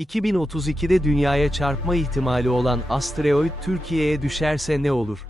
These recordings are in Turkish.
2032'de dünyaya çarpma ihtimali olan asteroid Türkiye'ye düşerse ne olur?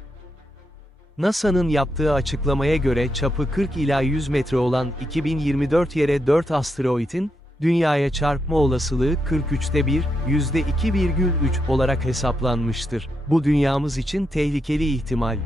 NASA'nın yaptığı açıklamaya göre çapı 40 ila 100 metre olan 2024 yere 4 asteroidin, dünyaya çarpma olasılığı 43'te 1, %2,3 olarak hesaplanmıştır. Bu dünyamız için tehlikeli ihtimal.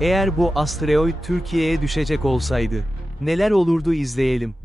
Eğer bu asteroid Türkiye'ye düşecek olsaydı, neler olurdu izleyelim.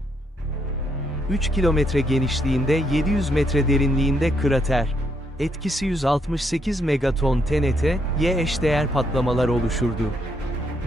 3 kilometre genişliğinde 700 metre derinliğinde krater. Etkisi 168 megaton TNT-ye eşdeğer patlamalar oluşurdu.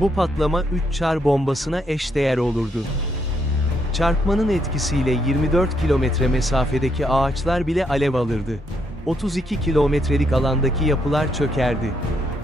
Bu patlama 3 çar bombasına eşdeğer olurdu. Çarpmanın etkisiyle 24 kilometre mesafedeki ağaçlar bile alev alırdı. 32 kilometrelik alandaki yapılar çökerdi.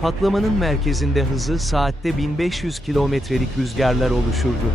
Patlamanın merkezinde hızı saatte 1500 kilometrelik rüzgarlar oluşurdu.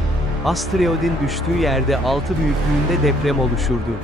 Asteroidin düştüğü yerde 6 büyüklüğünde deprem oluşurdu.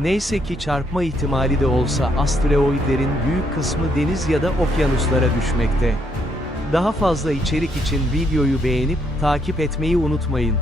Neyse ki çarpma ihtimali de olsa asteroidlerin büyük kısmı deniz ya da okyanuslara düşmekte. Daha fazla içerik için videoyu beğenip takip etmeyi unutmayın.